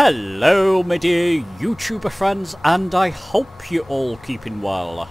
Hello my dear YouTuber friends and I hope you're all keeping well.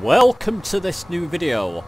Welcome to this new video.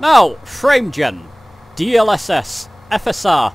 Now, FrameGen, DLSS, FSR,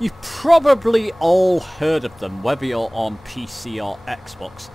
you've probably all heard of them whether you're on PC or Xbox.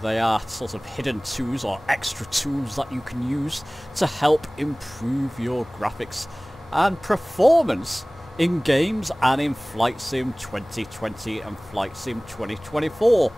They are sort of hidden tools or extra tools that you can use to help improve your graphics and performance in games and in Flight Sim 2020 and Flight Sim 2024.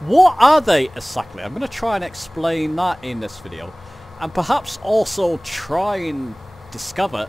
What are they exactly? I'm going to try and explain that in this video and perhaps also try and discover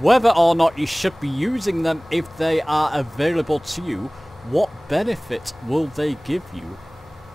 whether or not you should be using them if they are available to you. What benefit will they give you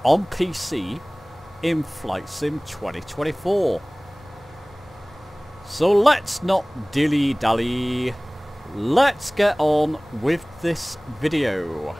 on PC in Flight Sim 2024? So let's not dilly-dally. Let's get on with this video.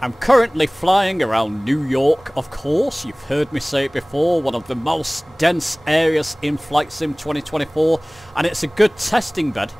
I'm currently flying around New York, of course. You've heard me say it before, one of the most dense areas in Flight Sim 2024, and it's a good testing bed.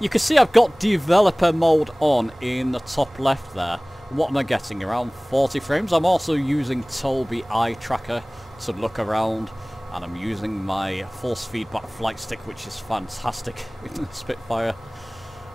You can see I've got developer mode on in the top left there. What am I getting? Around 40 frames. I'm also using Tobii Eye Tracker to look around, and I'm using my force feedback flight stick, which is fantastic in the Spitfire.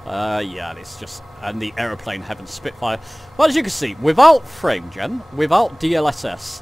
Uh, yeah, it's just, and the aeroplane heaven Spitfire. Well, as you can see, without frame gen, without DLSS,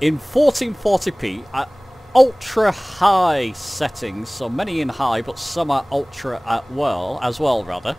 in 1440p at ultra high settings, so many in high, but some are ultra at well, as well rather.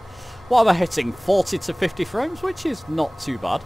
What am I hitting? 40 to 50 frames, which is not too bad.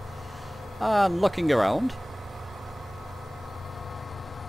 And looking around.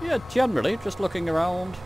Yeah, generally, just looking around.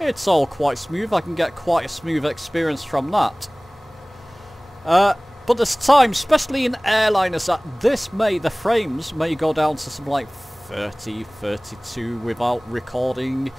It's all quite smooth. I can get quite a smooth experience from that. Uh, but there's times, especially in airliners, that this may, the frames may go down to something like 30, 32 without recording.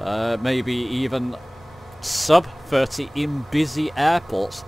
Uh, maybe even sub 30 in busy airports.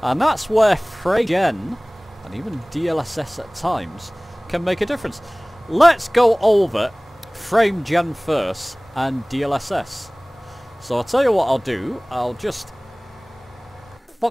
And that's where FrameGen, and even DLSS at times, can make a difference. Let's go over FrameGen first and DLSS. So I'll tell you what I'll do. I'll just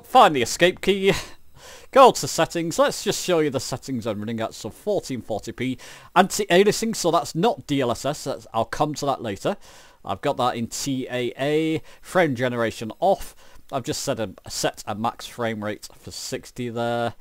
find the escape key, go to settings. Let's just show you the settings I'm running at. So 1440p anti-aliasing. So that's not DLSS. That's, I'll come to that later. I've got that in TAA. Frame generation off. I've just set a, set a max frame rate for 60 there.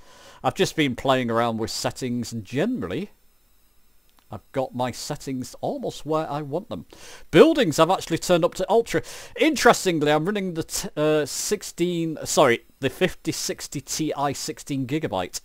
I've just been playing around with settings and generally I've got my settings almost where I want them. Buildings I've actually turned up to ultra. Interestingly, I'm running the uh, 16, sorry, the 5060 Ti 16 gigabyte.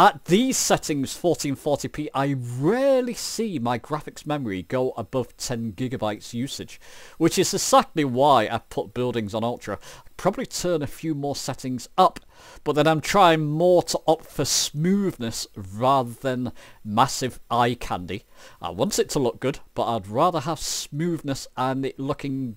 At these settings, 1440p, I rarely see my graphics memory go above 10 gigabytes usage, which is exactly why I put buildings on ultra. I'd probably turn a few more settings up, but then I'm trying more to opt for smoothness rather than massive eye candy. I want it to look good, but I'd rather have smoothness and it looking...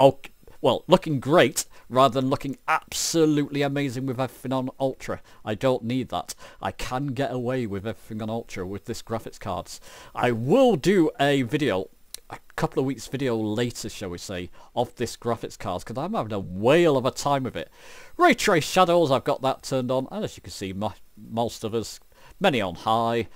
Okay, well, looking great rather than looking absolutely amazing with everything on Ultra. I don't need that. I can get away with everything on Ultra with this graphics cards. I will do a video a couple of weeks video later, shall we say, of this graphics cards because I'm having a whale of a time with it. Ray Trace Shadows, I've got that turned on, and as you can see, most of us, many on high.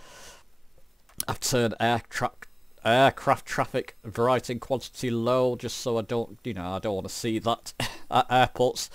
I've turned air track aircraft traffic variety and quantity low just so I don't you know I don't want to see that at airports.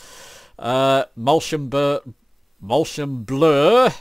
Uh, motion blur motion blur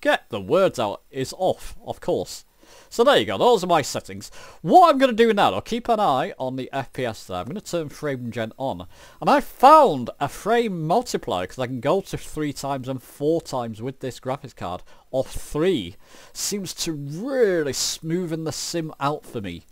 get the words out is off of course so there you go, those are my settings. What I'm going to do now, I'll keep an eye on the FPS there. I'm going to turn frame gen on. And I found a frame multiplier because I can go to three times and four times with this graphics card. Or three. Seems to really smoothen the sim out for me.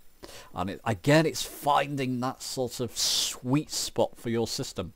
And it, again, it's finding that sort of sweet spot for your system.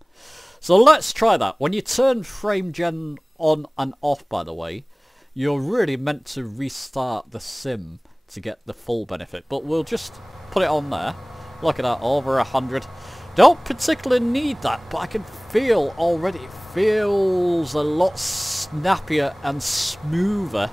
So let's try that. When you turn frame gen on and off, by the way, you're really meant to restart the sim to get the full benefit. But we'll just put it on there. Look at that, over a hundred. Don't particularly need that, but I can feel already, it feels a lot snappier and smoother.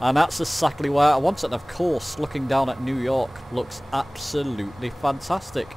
And that's exactly where I want it. And of course, looking down at New York looks absolutely fantastic.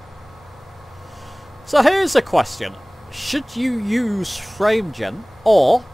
So here's a question. Should you use FrameGen or,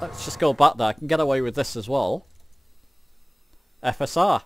let's just go back there, I can get away with this as well, FSR.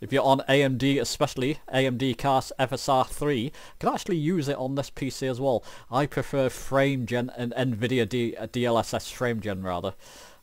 If you're on AMD especially, AMD Cast FSR 3, you can actually use it on this PC as well. I prefer FrameGen and NVIDIA D uh, DLSS FrameGen rather,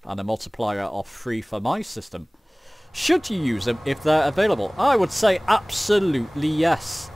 and a multiplier of 3 for my system. Should you use them if they're available? I would say absolutely yes.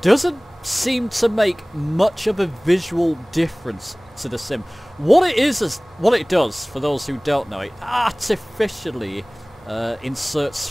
Doesn't seem to make much of a visual difference to the sim. What it is, is what it does, for those who don't know, it artificially uh, inserts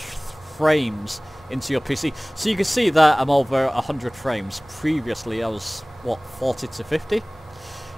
frames into your PC. So you can see that I'm over 100 frames. Previously I was, what, 40 to 50?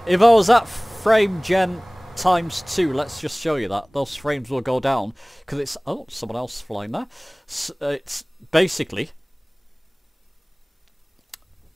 If I was at frame gen times 2, let's just show you that. Those frames will go down. Because it's, oh, someone else flying there. So, uh, it's basically,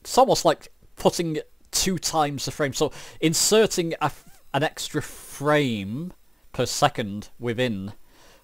it's almost like putting two times the frame. So inserting an extra frame per second within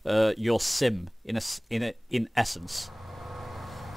uh, your sim in a, in a, in essence.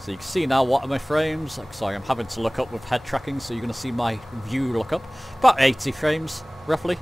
So you can see now what are my frames. Sorry, I'm having to look up with head tracking, so you're going to see my view look up. About 80 frames, roughly.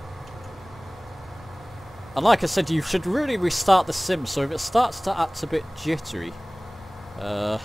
And like I said, you should really restart the sim, so if it starts to act a bit jittery, uh,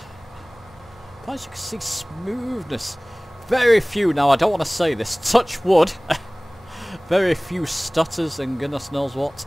but as you can see, smoothness. Very few, now I don't want to say this, touch wood, very few stutters and goodness knows what.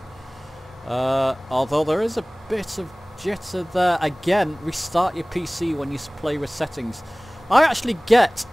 Uh, although there is a bit of jitter there. Again, restart your PC when you play with settings. I actually get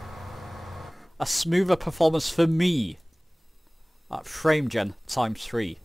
a smoother performance for me at FrameGen times 3.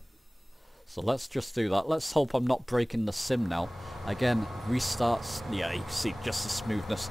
So let's just do that. Let's hope I'm not breaking the sim now. Again, restarts. Yeah, you can see just the smoothness.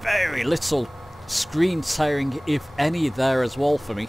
Very little screen tearing, if any, there as well for me.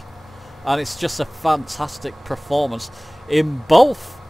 And it's just a fantastic performance in both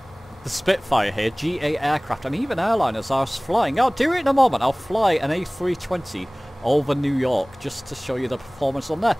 the Spitfire here, GA aircraft, and even airliners was flying. I'll do it in a moment. I'll fly an A320 over New York just to show you the performance on there.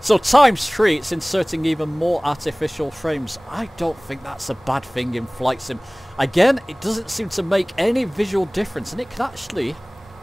So times three, it's inserting even more artificial frames. I don't think that's a bad thing in Flight Sim. Again, it doesn't seem to make any visual difference, and it can actually,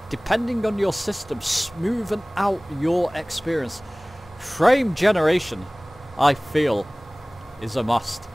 depending on your system, smoothen out your experience. Frame generation, I feel, is a must.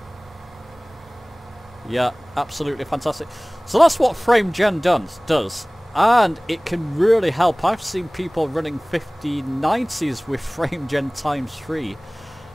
Yeah, absolutely fantastic. So that's what Frame Gen does. does. And it can really help. I've seen people running 5090s with Frame Gen times 3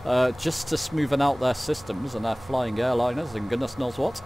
uh, just to smoothen out their systems and their flying airliners and goodness knows what.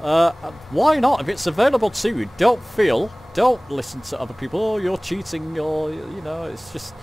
Uh, why not? If it's available to you, don't feel, don't listen to other people, oh, you're cheating, or, you know, it's just,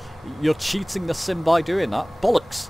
you're cheating the sim by doing that. Bollocks.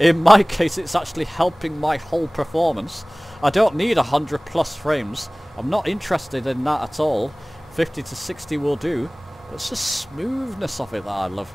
In my case, it's actually helping my whole performance. I don't need 100 plus frames. I'm not interested in that at all. 50 to 60 will do. It's the smoothness of it that I love.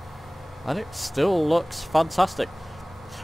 And it still looks fantastic.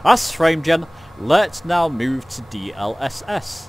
That's FrameGen. Let's now move to DLSS.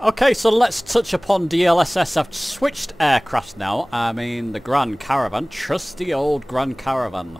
Okay, so let's touch upon DLSS. I've switched aircraft now. I mean, the Grand Caravan. Trusty old Grand Caravan.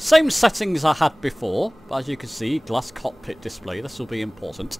Same settings I had before, but as you can see, glass cockpit display, this will be important.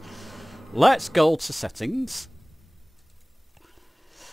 Let's go to settings.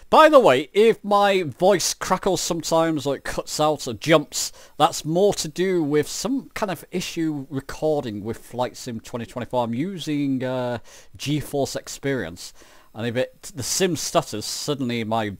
By the way, if my voice crackles sometimes or it cuts out or jumps, that's more to do with some kind of issue recording with Flight Sim 2024. I'm using uh, GeForce Experience, and if it the sim stutters, suddenly my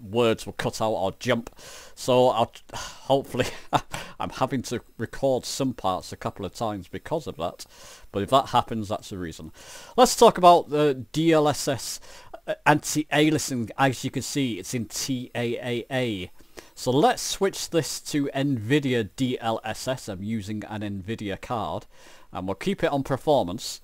words will cut out or jump. So I'll hopefully I'm having to record some parts a couple of times because of that. But if that happens, that's the reason. Let's talk about the DLSS uh, anti-aliasing. As you can see, it's in TAAA. So let's switch this to NVIDIA DLSS. I'm using an NVIDIA card. And we'll keep it on performance.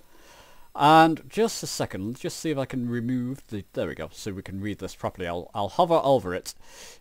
And just a second, just see if I can remove the, there we go, so we can read this properly. I'll, I'll hover over it.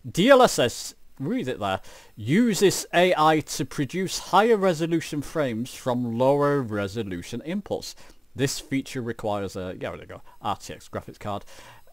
DLSS read it there, uses AI to produce higher resolution frames from lower resolution inputs. This feature requires a, yeah, there you go, RTX graphics card.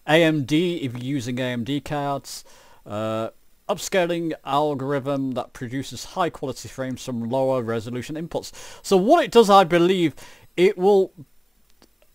AMD, if you're using AMD cards, uh, upscaling algorithm that produces high quality frames from lower resolution inputs. So what it does, I believe, it will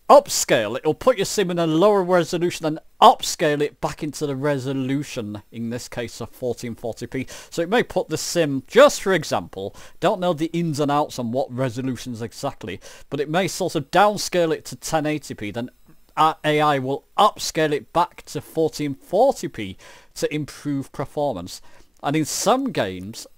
upscale. It'll put your sim in a lower resolution and upscale it back into the resolution, in this case of 1440p. So it may put the sim, just for example, don't know the ins and outs on what resolutions exactly, but it may sort of downscale it to 1080p, then AI will upscale it back to 1440p to improve performance. And in some games,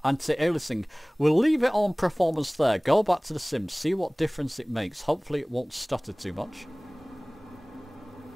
anti-aliasing we'll leave it on performance there. Go back to the Sims, see what difference it makes. Hopefully it won't stutter too much.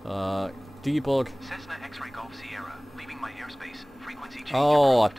Uh, debug. Cessna X-ray Golf Sierra, leaving my airspace. Frequency change oh, I've,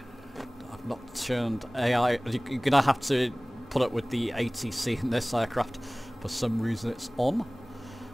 I've not turned AI. You're going to have to put it with the ATC in this aircraft. For some reason it's on.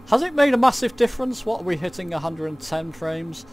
Has it made a massive difference? What are we hitting 110 frames?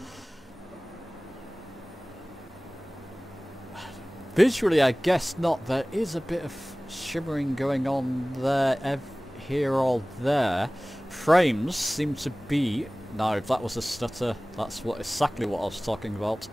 Visually, I guess not. There is a bit of shimmering going on there, here or there. Frames seem to be... Now, if that was a stutter, that's what exactly what I was talking about.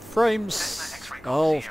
Frames... Oh...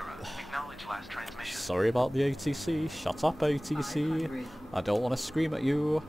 Sorry about the ATC. Shut up, ATC. I don't want to scream at you.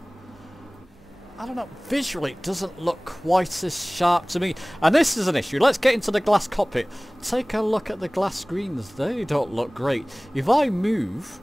I don't know, visually it doesn't look quite as sharp to me. And this is an issue. Let's get into the glass cockpit. Take a look at the glass screens. They don't look great. If I move...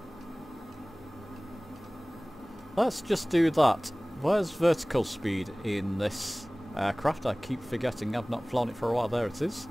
Let's just do that. Where's vertical speed in this aircraft? I keep forgetting. I've not flown it for a while. There it is.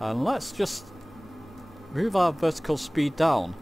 And let's just move our vertical speed down.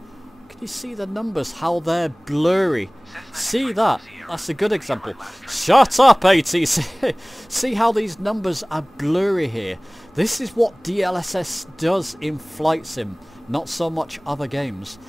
Can you see the numbers, how they're blurry? See that? That's a good example. Shut up, ATC! see how these numbers are blurry here? This is what DLSS does in Flight Sim, not so much other games.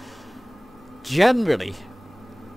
Generally,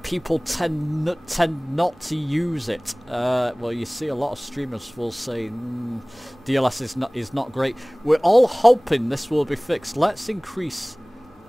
people tend tend not to use it. Uh, well, you see a lot of streamers will say mm, DLSS is not is not great. We're all hoping this will be fixed. Let's increase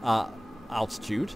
uh, altitude,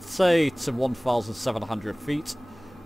say to 1,700 feet,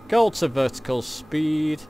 go to vertical speed,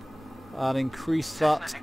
and increase that.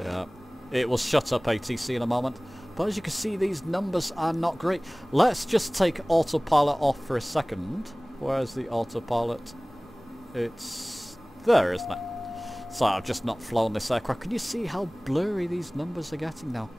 Yeah, it will shut up ATC in a moment. But as you can see, these numbers are not great. Let's just take autopilot off for a second. Where's the autopilot? It's there, isn't it? So I've just not flown this aircraft. Can you see how blurry these numbers are getting now?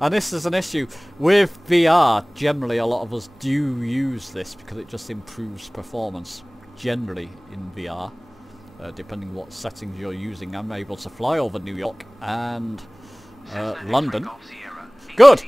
And this is an issue. With VR, generally a lot of us do use this because it just improves performance. Generally in VR. Uh, depending what settings you're using. I'm able to fly over New York and uh, London. Good!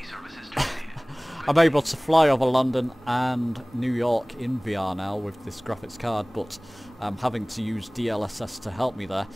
I'm able to fly over London and New York in VR now with this graphics card, but I'm having to use DLSS to help me there.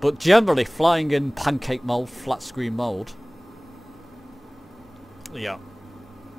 But generally, flying in pancake mode, flat screen mode, yeah.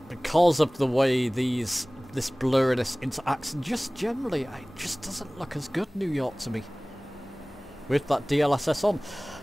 Because of the way these this blurriness interacts and just generally it just doesn't look as good New York to me. With that DLSS on.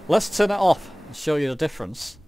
Let's turn it off and show you the difference.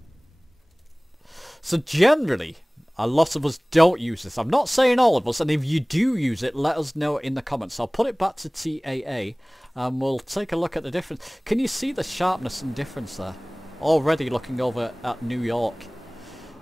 So generally, a lot of us don't use this. I'm not saying all of us, and if you do use it, let us know in the comments. I'll put it back to TAA, and we'll take a look at the difference. Can you see the sharpness and difference there? Already looking over at New York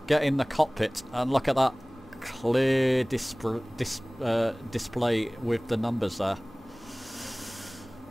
get in the cockpit and look at that clear disp dis uh, display with the numbers there.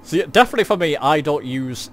So yeah, definitely for me, I don't use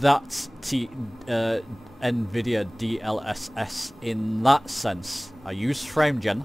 that T uh, NVIDIA DLSS in that sense. I use FrameGen,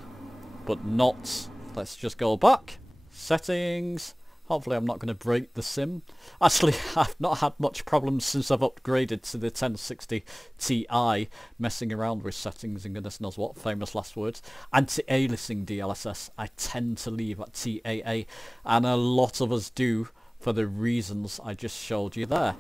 but not... Let's just go back. Settings. Hopefully I'm not going to break the sim. Actually, I've not had much problems since I've upgraded to the 1060 Ti, messing around with settings and goodness knows what, famous last words. Anti-aliasing DLSS, I tend to leave at TAA, and a lot of us do for the reasons I just showed you there.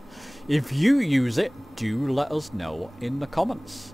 If you use it, do let us know in the comments.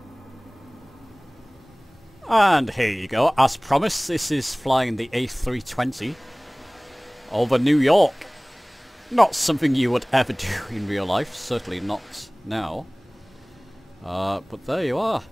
And here you go, as promised, this is flying the A320 over New York. Not something you would ever do in real life, certainly not now. Uh, but there you are.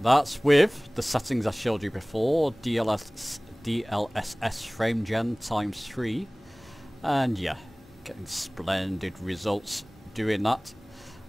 That's with the settings I showed you before, DLS, DLSS frame gen times 3. And yeah, getting splendid results doing that.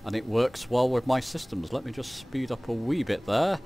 And it works well with my systems. Let me just speed up a wee bit there.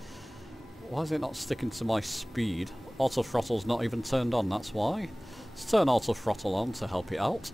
Why is it not sticking to my speed? Auto throttle's not even turned on, that's why. Let's turn auto throttle on to help it out.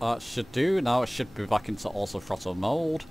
That should do. Now it should be back into auto throttle mode.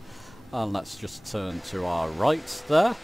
And let's just turn to our right there.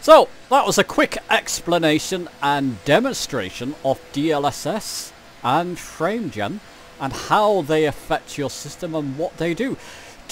So, that was a quick explanation and demonstration of DLSS and FrameGen and how they affect your system and what they do.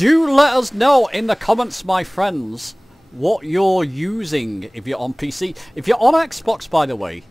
Do let us know in the comments, my friends, what you're using if you're on PC. If you're on Xbox, by the way,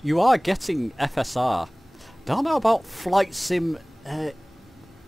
you are getting FSR. Don't know about Flight Sim uh,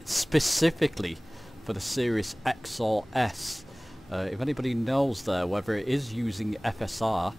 specifically for the Series X or S. Uh, if anybody knows there whether it is using FSR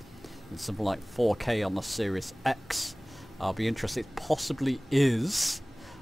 in something like 4K on the Series X, I'll be interested. It possibly is,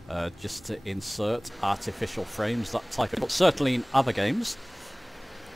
uh, just to insert artificial frames, that type of... But certainly in other games.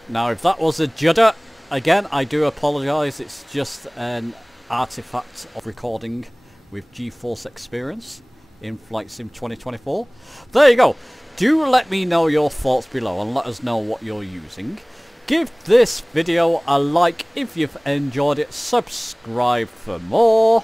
Now if that was a judder, again I do apologise, it's just an artifact of recording with GeForce Experience in Flight Sim 2024. There you go. Do let me know your thoughts below and let us know what you're using. Give this video a like if you've enjoyed it. Subscribe for more.